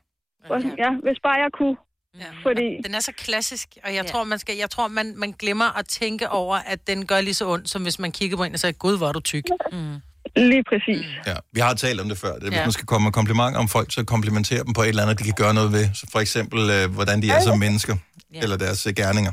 og, ja hvis bare jeg kunne. Ja. Fordi, Den er så klassisk, og jeg tror, man, skal, jeg tror man, man glemmer at tænke over, at den gør lige så ondt, som hvis man kigger på en og siger, gud, hvor er du tyk. Mm. Lige præcis. ja. Vi har talt om det før. Det, hvis Ja. man skal komme med komplimenter om folk, så komplimentere dem på et eller andet, de kan gøre noget ved. Så for eksempel, øh, hvordan de er som mennesker, Ja. eller deres øh, gerninger,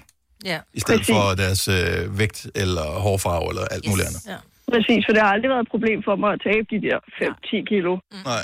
Ja. i stedet for deres øh, vægt eller hårfarve eller alt muligt andet. Ja. Præcis, for det har aldrig været et problem for mig at tabe de der 5-10 kilo. Nej.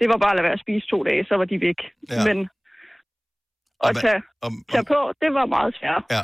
Det var bare at lade være at spise to dage, så var de væk. Ja. Men at tage, om- tage på, det var meget svært. Ja.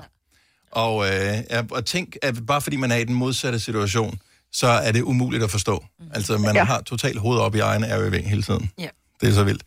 Og, øh, ja, og tænk, at bare fordi man er i den modsatte situation, så er det umuligt at forstå. Altså, man ja. Har totalt hovedet op i egen RVV hele tiden. Ja. Det er så vildt.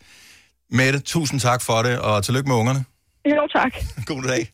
Mette, tusind tak for det, og tillykke med ungerne. Jo, tak. God dag.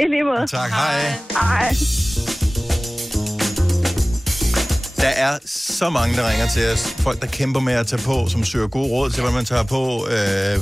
I lige måde. Tak, hej. Hej. Der er så mange, der ringer til os. Folk, der kæmper med at tage på, som søger gode råd til, hvad man tager på. Øh,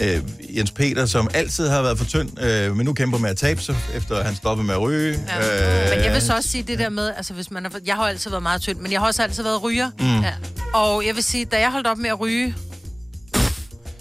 øh, Jens Peter, som altid har været for tynd, øh, men nu kæmper med at tabe sig, efter han stoppede med at ryge. Ja. Øh, Men jeg vil så også sige det der med, altså hvis man er, jeg har altid været meget tynd, men jeg har også altid været ryger. Mm. Ja. Og jeg vil sige, da jeg holdt op med at ryge,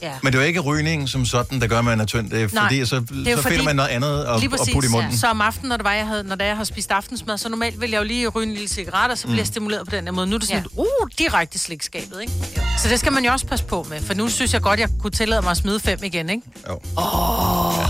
ja. Men det er jo ikke rygningen som sådan, der gør, at man er tynd. Det er Nej, fordi, så, det er så finder man noget andet at, lige at præcis, putte i munden. Ja. Så om aftenen, når, det var, jeg havde, når det, jeg har spist aftensmad, så normalt vil jeg jo lige ryge en lille cigaret, og så bliver Mm. jeg stimuleret på den her måde. Nu er det sådan, ja. uh, direkte i slikskabet, ikke? Så det skal man jo også passe på med, for nu synes jeg godt, jeg kunne tillade mig at smide fem igen, ikke? Jo. Åh, oh,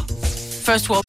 first world.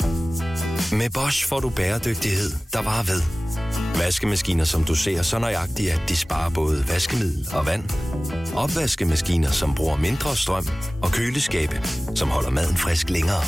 Med Bosch får du bæredygtighed, der varer ved. Vaskemaskiner, som du ser så nøjagtigt, at de sparer både vaskemiddel og vand. Opvaskemaskiner, som bruger mindre strøm. Og køleskabe, som holder maden frisk længere.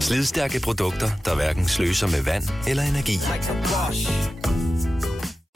Slidstærke produkter, der hverken sløser med vand eller energi.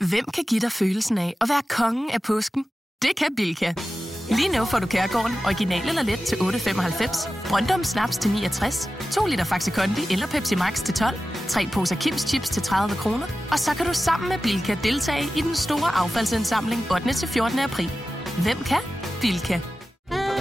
Hvem kan give dig følelsen af at være kongen af påsken? Det kan Bilka! Lige nu får du Kærgården original eller let til 8.95, Brøndum Snaps til 69, 2 liter Faxi Kondi eller Pepsi Max til 12, 3 poser Kims Chips til 30 kroner, og så kan du sammen med Bilka deltage i den store affaldsindsamling 8. til 14. april. Hvem kan? Bilka.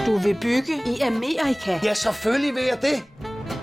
Du vil bygge i Amerika? Ja, selvfølgelig vil jeg det.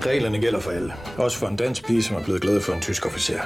Reglerne gælder for alle. Også for en dansk pige, som er blevet glad for en tysk officer.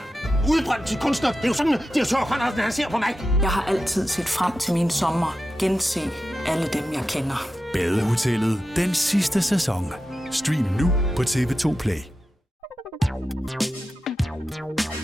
Udbrændt til kunstner. Det er jo sådan, at de har tørt, han ser på mig. Jeg har altid set frem til min sommer. Gense alle dem, jeg kender. Badehotellet den sidste sæson. Stream nu på TV2 Play.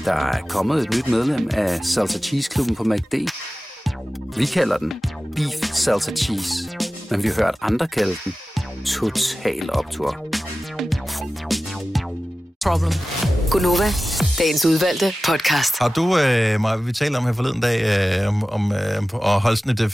Der er kommet et nyt medlem af Salsa Cheese Klubben på MACD. Vi kalder den Beef Salsa Cheese, men vi har hørt andre kalde den Total Optor. Problem. Gunova, dagens udvalgte podcast. Har du, øh, Maja, vi talte om her forleden dag, øh, om, om øh, at holde sådan et øh,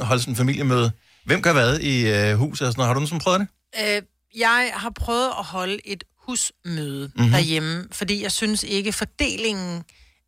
holde sådan et familiemøde. Hvem gør hvad i øh, huset og sådan noget? Har du nogensinde prøvet det? Øh, jeg har prøvet at holde et husmøde Mhm. mm-hmm. derhjemme, fordi jeg synes ikke, fordelingen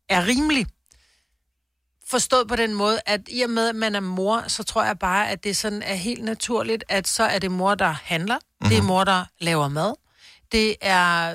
er rimelig. Forstået på den måde, at i og med, at man er mor, så tror jeg bare, at det sådan er helt naturligt, at så er det mor, der handler. Mm-hmm. Det er mor, der laver mad. Det er,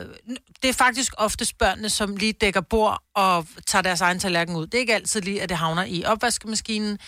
det er faktisk oftest børnene, som lige dækker bord og tager deres egen tallerken ud. Det er ikke altid lige, at det havner i opvaskemaskinen.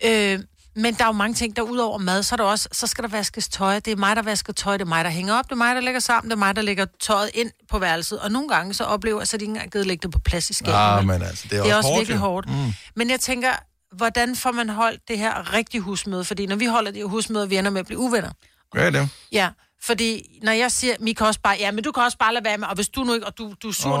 Øh, men der er jo mange ting, der ud over mad, så, er der også, så skal der vaskes tøj. Det er mig, der vasker tøj, det er mig, der hænger op, det er mig, der lægger sammen, det er mig, der lægger tøjet ind på værelset. Og nogle gange så oplever jeg, så de ikke engang givet lægge det på plads i skabet. Ah, men altså, det er, det er også også hårdt, virkelig hårdt. Mm. Men jeg tænker, hvordan får man holdt det her rigtige husmøde? Fordi når vi holder det husmøde, vi ender med at blive uvenner. Gør det? Ja, Fordi når jeg siger, Mi kan også bare, ja, men du kan også bare lade være med, og hvis du nu ikke, og du, du er sur, Åh,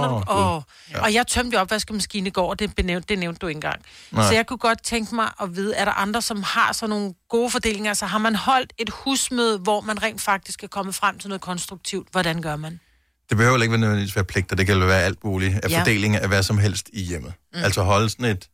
når du, åh, Ja. og jeg tømte jo opvaskemaskinen i går, og det, benævnte, det nævnte du ikke engang. Nej. Så jeg kunne godt tænke mig at vide, er der andre, som har sådan nogle gode fordelinger? Altså har man holdt et husmøde, hvor man rent faktisk er kommet frem til noget konstruktivt? Hvordan gør man? Det behøver ikke være nødvendigvis være pligter, det kan jo være alt muligt af Ja. fordeling af hvad som helst i hjemmet. Mm. Altså holde sådan et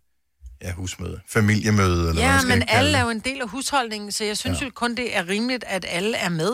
ja, husmøde, familiemøde, eller hvad Ja, man skal men alle er jo en del af husholdningen, så jeg synes ja. jo kun, det er rimeligt, at alle er med.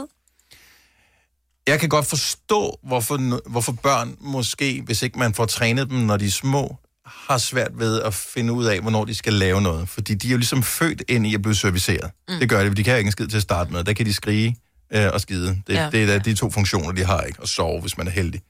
Jeg kan godt forstå, hvorfor, hvorfor børn måske, hvis ikke man får trænet dem, når de er små, har svært ved at finde ud af, hvornår de skal lave noget. Fordi de er jo ligesom født ind i at blive serviceret. Mm. Det gør de, for de kan ikke en skid til at starte med. Der kan de skrige øh, og skide. Det, Ja. det er da de to funktioner, de har, ikke? Og sove, hvis man er heldig.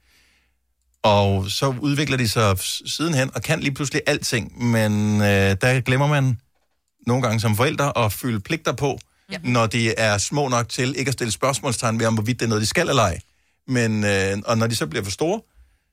Og så udvikler de sig sidenhen, og kan lige pludselig alting, men øh, der glemmer man nogle gange som forældre at fylde pligter på, ja. når de er små nok til ikke at stille spørgsmålstegn ved, om hvorvidt det er noget, de skal eller ej. Men, øh, og når de så bliver for store,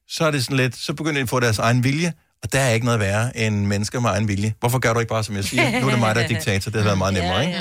så er det sådan lidt, så begynder de at få deres egen vilje, og der er ikke noget værre end mennesker med egen vilje. Hvorfor gør du ikke bare, som jeg siger? Nu er det mig, der er diktator. Det har været meget nemmere, ikke?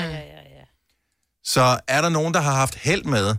Så er der nogen, der har haft held med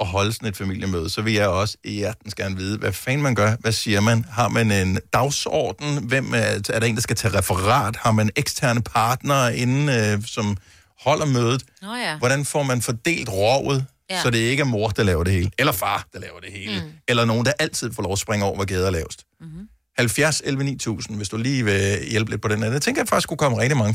at holde sådan et familiemøde, så vil jeg også i hjertens gerne vide, hvad fanden man gør. Hvad siger man? Har man en dagsorden? Hvem er, er der en, der skal tage referat? Har man eksterne partnere inden, øh, som holder mødet? Nå ja. Hvordan får man fordelt rovet, Ja. så det ikke er mor, der laver det hele? Eller far, der laver det hele? Mm. Eller nogen, der altid får lov at springe over, hvad gader er lavest? Mm-hmm. 70 11 9000, hvis du lige vil hjælpe lidt på den anden. Jeg tænker, at faktisk kunne komme rigtig mange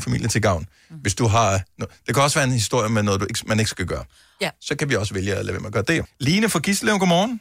familier til gavn. Mm. Hvis du har... Det kan også være en historie med noget, du ikke, man ikke skal gøre. Ja. Så kan vi også vælge at lade være med at gøre det. Line fra Gislev, godmorgen.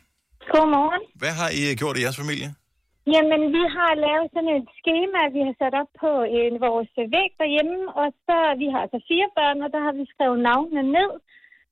Godmorgen. Hvad har I gjort i jeres familie? Jamen, vi har lavet sådan et schema, vi har sat op på øh, vores væg derhjemme, og så vi har altså fire børn, og der har vi skrevet navnene ned,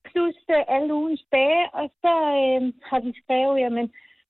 plus øh, alle ugens dage, og så øh, har vi skrevet, jamen,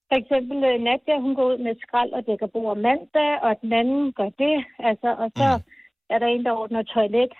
for eksempel øh, Nadia, hun går ud med skrald og dækker bord mandag, og den anden gør det, altså, og så mm. er der en, der ordner toilet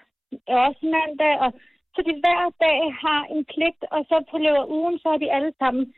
også mandag, og så de hver dag har en pligt, og så på løbet af ugen, så har de alle sammen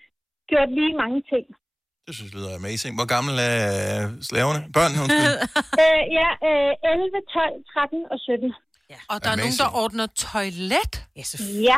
gjort lige mange ting. Det synes jeg lyder amazing. Hvor gammel er øh, slaverne? Børn, undskyld. øh, ja, øh, 11, 12, 13 og 17. Ja. Og der er nogen, der ordner toilet? Ja, Ja.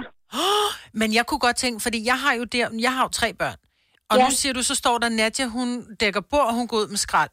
Men jeg kunne godt tænke, fordi jeg har jo der, jeg har jo tre børn. Og Ja. nu siger du, så står der Nadja, hun dækker bord, og hun går ud med skrald.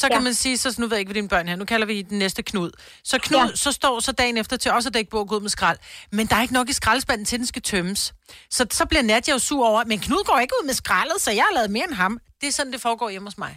Så kan Ja. man sige, så nu ved jeg ikke, hvad dine børn her, nu kalder vi den næste Knud. Så Knud, ja. så står så dagen efter til også at dække bord og gå ud med skrald. Men der er ikke nok i skraldespanden til, den skal tømmes. Så, så bliver Nadja jo sur over, men Knud går ikke ud med skraldet, så jeg har lavet mere end ham. Det er sådan, det foregår hjemme hos mig.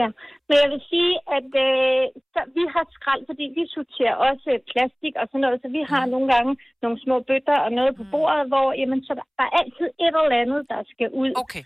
Ja, men jeg vil sige, at øh, så vi har skrald, fordi vi sorterer også plastik og sådan noget, så vi har nogle gange nogle små bøtter og noget på bordet, hvor jamen, så der, der er altid et eller andet, der skal ud. Okay.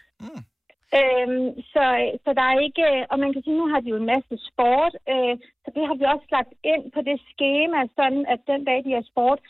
Øhm, så, så der er ikke, og man kan sige, nu har de jo en masse sport, øh, så det har vi også lagt ind på det schema, sådan at den dag, de har sport,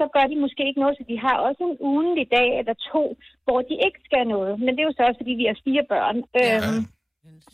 så gør de måske ikke noget, så de har også en ugenlig dag eller to, hvor de ikke skal noget. Men det er jo så også, fordi vi har fire børn. Øhm,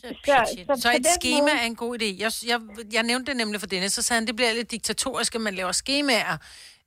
så, Så, så på et schema måde- er en god idé. Jeg, jeg, jeg nævnte det nemlig for Dennis, så sagde han, det bliver lidt diktatorisk, at man laver skemaer.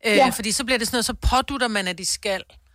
Øh, Ja. Fordi så bliver det sådan noget, så pådutter man, at de skal. Ja,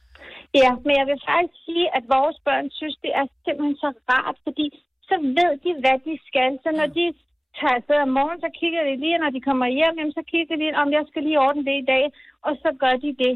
men jeg vil faktisk sige, at vores børn synes, det er simpelthen så rart, fordi så ved de, hvad de skal. Så når de tager afsted om morgenen, så kigger de lige, og når de kommer hjem, jamen, så kigger de lige, om jeg skal lige ordne det i dag, og så gør de det.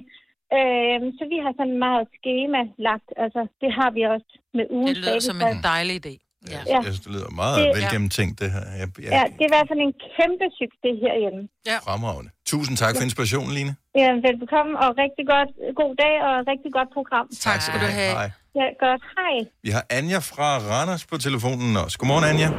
Øhm, så vi har sådan meget schema lagt, altså det har vi også med ugen. Det lyder som en dejlig idé. Ja. Jeg synes, det lyder meget Det- det, velgennemtænkt, det her. Jeg, jeg, Ja, det er i hvert fald en kæmpe succes herhjemme. Ja. Fremragende. Tusind tak for inspirationen, Line. Ja, velbekomme, og rigtig godt, god dag, og rigtig godt program. Tak skal du have. Hej. Ja, godt. Hej. Vi har Anja fra Randers på telefonen også. Godmorgen, Anja.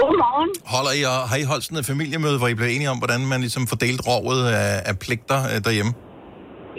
Godmorgen. Holder I, og har I holdt sådan et familiemøde, hvor I blev enige om, hvordan man ligesom fordelte rovet af, af pligter øh, derhjemme?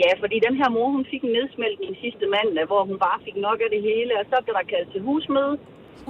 Ja, fordi den her mor, hun fik en nedsmeltning sidste mandag, hvor hun bare fik nok af det hele, og så blev der kaldt til husmøde.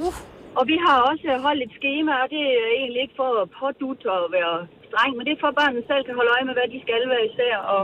Uh. Og vi har også holdt et schema, og det er egentlig ikke for at pådut og være streng, men det er for, at børnene selv kan holde øje med, hvad de skal være især. Og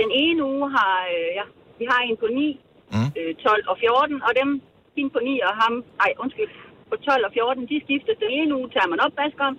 den ene uge har, øh, ja, vi har en på 9, mm. øh, 12 og 14, og dem, hende på 9 og ham, ej, undskyld, på 12 og 14, de skiftes. Den ene uge tager man opvaskeren,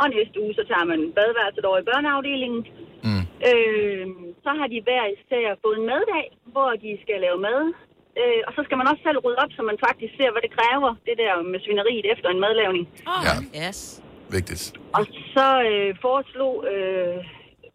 og næste uge, så tager man badeværelset over i børneafdelingen. Mm. Øh, så har de hver især fået en maddag, hvor de skal lave mad. Øh, og så skal man også selv rydde op, så man faktisk ser, hvad det kræver, det der med svineriet efter en madlavning. Oh, ja. Yes. Vigtigt. Og så øh, foreslog øh,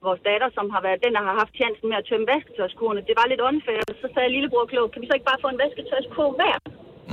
vores datter, som har været den, der har haft chancen med at tømme vasketøjskurene. Det var lidt unfair. Så sagde lillebror klog, kan vi så ikke bare få en vasketøjskur hver?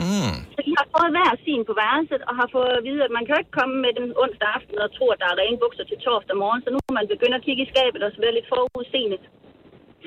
Mm. Så de har fået hver sin på værelset, og har fået at vide, at man kan jo ikke komme med dem onsdag aften og tro, at der er rene bukser til torsdag morgen. Så nu må man begynde at kigge i skabet og så være lidt forudseende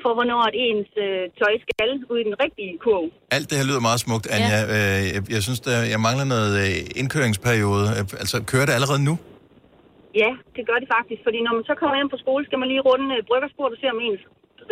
for, hvornår at ens øh, tøj skal ud i den rigtige kurv. Alt det her lyder meget smukt, Anja. Ja. Øh, jeg, jeg synes, der, jeg mangler noget øh, indkøringsperiode. Øh, Altså, kører det allerede nu? Ja, det gør det faktisk, fordi når man så kommer hjem på skole, skal man lige runde øh, bryggersport og se, om ens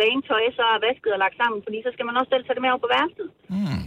rene tøj så er vasket og lagt sammen, fordi så skal man også selv tage det med op på værelset. Mm.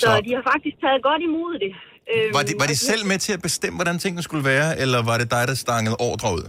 Så, så de har faktisk taget godt imod det. Øhm, Var de, var de og selv med til at bestemme, hvordan tingene skulle være, eller var det dig, der stangede ordre ud?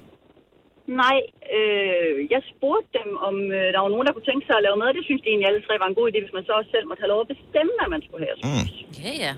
Nej, øh, jeg spurgte dem, om øh, der var nogen, der kunne tænke sig at lave mad. Det synes de egentlig alle tre var en god idé, hvis man så også selv måtte have lov at bestemme, hvad man skulle have. Mm. Ja, ja.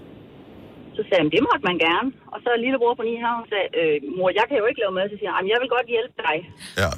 Så sagde han, det måtte man gerne. Og så lillebror på 9 her, hun sagde, øh, mor, jeg kan jo ikke lave mad. Så siger jeg, "Jamen, jeg vil godt hjælpe dig. Ja.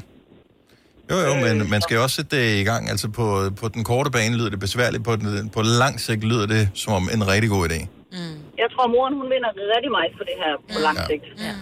Jo, jo, men man skal jo også sætte det i gang. Altså på, på den korte bane lyder det besværligt, på, den, på lang sigt lyder det som om en rigtig god idé. Jeg tror, moren hun vinder rigtig meget for det her på lang sigt. Ja.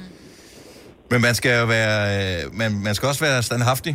Men man skal jo være, øh, man, man skal også være standhaftig.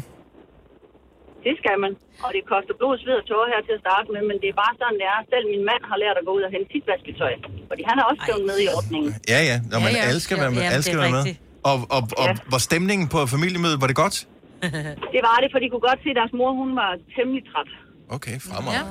Det skal man. Og det koster blod, sved og tårer her til at starte med, men det er bare sådan, det er. Selv min mand har lært at gå ud og hente sit vasketøj. Fordi han er også skrevet med i ordningen. Ja, ja. Når man Ja, ja. alle skal være med. Ja, alle det skal er være med. Og, og, og var stemningen på familiemødet, var det godt? Det var det, for de kunne godt se, at deres mor hun var temmelig træt. Okay, fremragende.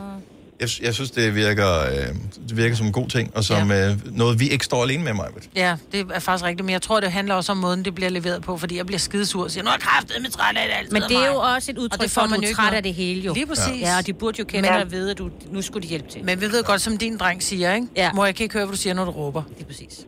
Jeg, jeg synes, det virker, øh, det virker som en god ting, og som ja. øh, noget, vi ikke står alene med, mig. Ja, det er faktisk rigtigt, men jeg tror, det handler også om måden, det bliver leveret på, fordi jeg bliver skidesur og siger, nu er jeg kraftet med træt af det altid Men det er mig." jo også et Og udtryk det for, får at man du er ikke træt noget. af det hele jo. Lige præcis. Ja, og de burde jo kende Men- dig og vide, at du, nu skulle de hjælpe til. Men vi ved godt, som din dreng siger, ikke? Ja. Mor, jeg kan ikke høre, hvad du siger, når du råber. Det er præcis.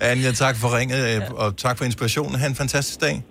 Anja, tak for ringet, øh, og tak for inspirationen. Ha' en fantastisk dag.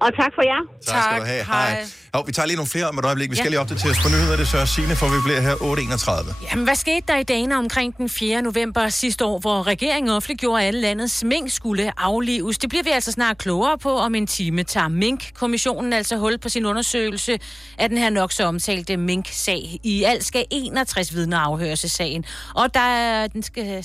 Og tak for jer. Tak, skal du have. Hej. Jo, vi tager lige nogle flere om et øjeblik. Vi skal Ja. lige opdatere os på nyheder. Det sørger Signe, for vi bliver her 8.31. Jamen, hvad skete der i dagene omkring den 4. november sidste år, hvor regeringen offentliggjorde, at alle landets mink skulle aflives? Det bliver vi altså snart klogere på om en time. Tager Mink-kommissionen altså hul på sin undersøgelse af den her nok så omtalte Mink-sag. I alt skal 61 vidner afhøres i sagen, og der er, den skal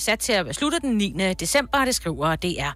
sat til at slutte den 9. december, det skriver DR.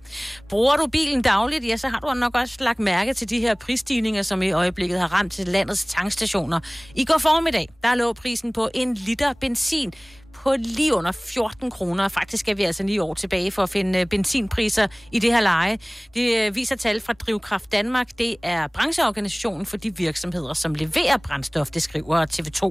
Bruger du bilen dagligt, ja, så har du nok også lagt mærke til de her prisstigninger, som i øjeblikket har ramt til landets tankstationer. I går formiddag, der lå prisen på en liter benzin på lige under 14 kroner. Faktisk er vi altså ni år tilbage for at finde øh, benzinpriser i det her leje. Det øh, viser tal fra Drivkraft Danmark. Det er brancheorganisationen for de virksomheder, som leverer brændstof, det skriver TV2.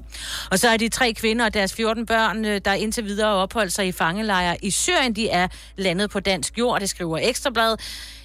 Og så er de tre kvinder og deres 14 børn, øh, der indtil videre opholdt sig i fangelejre i Syrien, de er landet på dansk jord, det skriver Ekstrabladet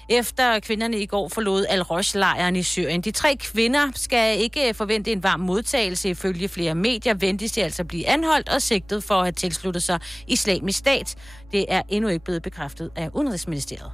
efter kvinderne i går forlod Al-Rosh-lejren i Syrien. De tre kvinder skal ikke forvente en varm modtagelse. Ifølge flere medier ventes de altså blive anholdt og sigtet for at have tilsluttet sig islamisk stat. Det er endnu ikke blevet bekræftet af Udenrigsministeriet.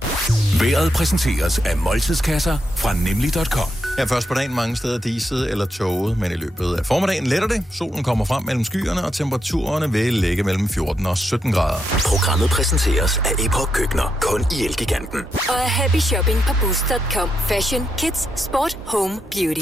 Været præsenteres af måltidskasser fra nemlig.com. Her først på dagen mange steder diset eller toget, men i løbet af formiddagen letter det. Solen kommer frem mellem skyerne, og temperaturerne vil ligge mellem 14 og 17 grader. Programmet præsenteres af Epoch Køkkener. Kun i Elgiganten. Og er happy shopping på Boost.com. Fashion, kids, sport, home, beauty.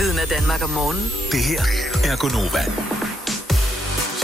Lyden af Danmark om morgenen. Det her er Gonova.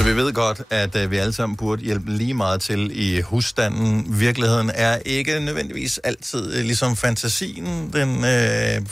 Så vi ved godt, at øh, vi alle sammen burde hjælpe lige meget til i husstanden. Virkeligheden er ikke nødvendigvis altid øh, ligesom fantasien. Den, øh,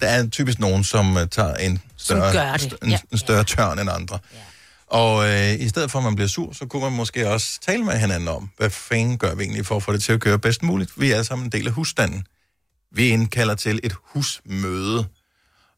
der er typisk nogen, som øh, tager en større, st- en, Ja. en større tørn end andre. Og øh, i stedet for, at man bliver sur, så kunne man måske også tale med hinanden om, hvad fanden gør vi egentlig for at få det til at køre bedst muligt. Vi er alle sammen en del af husstanden. Vi indkalder til et husmøde.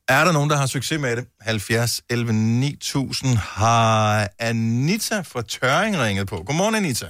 Er der nogen, der har succes med det? 70 11 9000 har Anita fra Tøring ringet på. Godmorgen, Anita.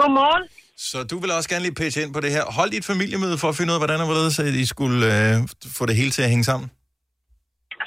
Godmorgen. Så du vil også gerne lige pitche ind på det her. Hold dit familiemøde for at finde ud af, hvordan og hvorledes I skulle øh, få det hele til at hænge sammen.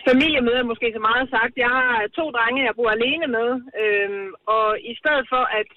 Familiemøde er måske så meget sagt. Jeg har to drenge, jeg bor alene med. Øhm, og i stedet for, at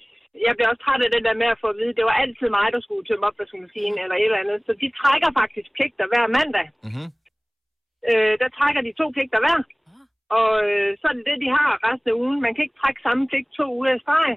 jeg bliver også træt af det der med at få at vide, det var altid mig, der skulle tømme opvaskemaskinen eller et eller andet. Så de trækker faktisk pligter hver mandag. Mm-hmm. Øh, der trækker de to pligter hver. Og øh, så er det det, de har resten af ugen. Man kan ikke trække samme pligt to uger i streg.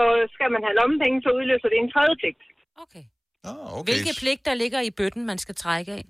Og skal man have lommepenge, så udløser det en tredje pligt. Okay. Oh, okay. Hvilke pligter ligger i bøtten, man skal trække af?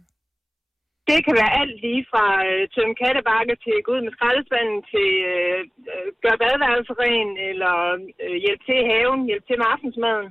Det kan være alt lige fra øh, tømme kattebakke til gå ud med skraldespanden til øh, øh, gøre badeværelset ren, eller øh, hjælp til i haven, hjælp til med aftensmaden.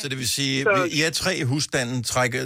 Så det vil sige, Så- I er tre i husstanden, trækker,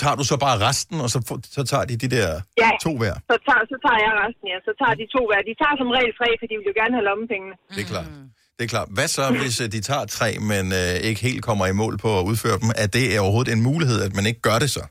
tager du så bare resten, og så, så tager de de der Ja. to hver? Så tager, så tager jeg resten, ja. Så tager de to hver. De tager som regel tre, for de vil jo gerne have lommepengene. Det er klart. Det er klart. Hvad så, hvis øh, de tager tre, men øh, ikke helt kommer i mål på at udføre dem? Er det overhovedet en mulighed, at man ikke gør det så?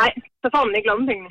Nej, så får man ikke lommepengene.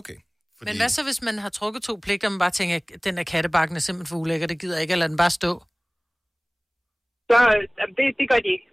Okay. Fordi... Men hvad så, hvis man har trukket to pligter, og man bare tænker, at den der kattebakken er simpelthen for ulækker, det gider jeg ikke, eller den bare stå? Så øh, det, det gør de ikke.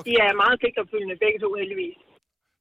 Okay. De er meget pligtopfyldende, begge to heldigvis.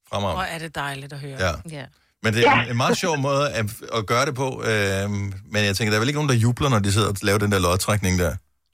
Fremragende. Hvor er det dejligt at høre. Ja. ja. Men det er Ja. en meget sjov måde at, at gøre det på. Øh, men jeg tænker, der er vel ikke nogen, der jubler, når de sidder og laver den der lodtrækning der?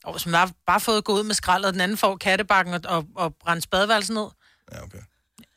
Og man har bare fået gå ud med skrald, og den anden får kattebakken og, og, og brænde spadeværelsen ned. Ja, okay.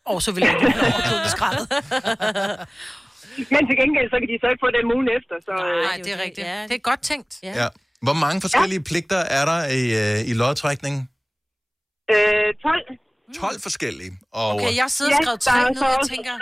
Og så vil jeg ikke over med skraldet. Men til gengæld, så kan de så ikke få den ugen efter. Så, øh, Nej, det er rigtigt. Det er godt tænkt. Ja. ja. Hvor mange forskellige ja. pligter er der i, øh, i lodtrækningen? Øh, 12. 12 forskellige. Og Okay, jeg sidder og er ned, så og også- tænker...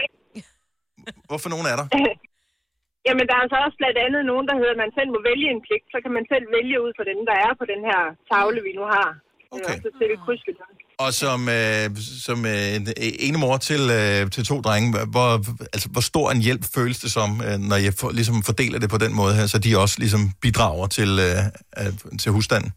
hvorfor nogen er der? Jamen, der er så også blandt andet nogen, der hedder, at man selv må vælge en pligt. Så kan man selv vælge ud fra den, der er på den her tavle, vi nu har. Okay. Og så sætte kryds ved den. Og som, øh, som øh, en ene mor til, øh, til to drenge, hvor, altså, hvor stor en hjælp føles det som, øh, når jeg for, ligesom fordeler det på den måde her, så de også ligesom bidrager til, øh, til husstanden?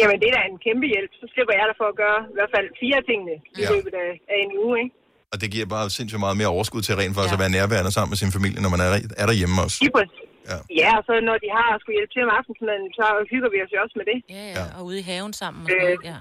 Jamen, det er da en kæmpe hjælp. Så slipper jeg der for at gøre i hvert fald fire tingene i Ja. løbet af, af en uge, ikke? Og det giver bare sindssygt meget mere overskud til rent faktisk ja. at være nærværende sammen med sin familie, når man er, er derhjemme også. Lige præcis. Ja. Ja, og så når de har skulle hjælpe til om aftensmaden, så hygger vi os jo også med det. Ja, ja, og ude i haven sammen. Og Øh, noget, ja.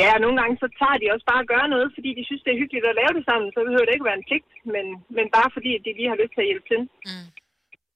Ja, og nogle gange så tager de også bare at gøre noget, fordi de synes, det er hyggeligt at lave det sammen. Så behøver det ikke være en pligt, men, men bare fordi, at de lige har lyst til at hjælpe til.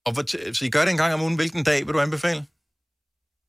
Og hvor, så I gør det en gang om ugen. Hvilken dag vil du anbefale?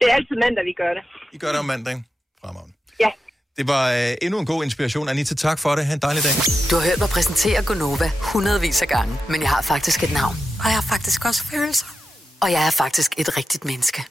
Det er altid mandag, vi gør det. I gør det om mandagen. Fremragende. Ja. Det var øh, endnu en god inspiration. Anita, tak for det. Ha' en dejlig dag. Du har hørt mig præsentere Gonova hundredvis af gange, men jeg har faktisk et navn. Og jeg har faktisk også følelser. Og jeg er faktisk et rigtigt menneske.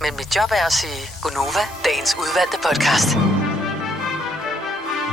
Men mit job er at sige Gonova, dagens udvalgte podcast.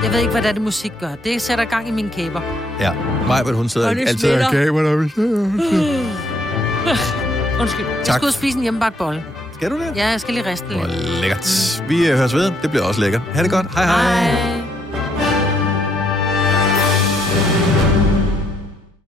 Jeg ved ikke, hvad det, er, det musik gør. Det sætter gang i mine kæber. Ja. Majbert, hun sidder Og det altid smitter. når vi sidder. Undskyld. Jeg Tak. skal ud og spise en hjemmebagt bolle. Skal du det? Ja, jeg skal lige riste lidt. Lækkert. Vi øh, høres ved. Det bliver også lækkert. Ha' det godt. Hej hej. hej.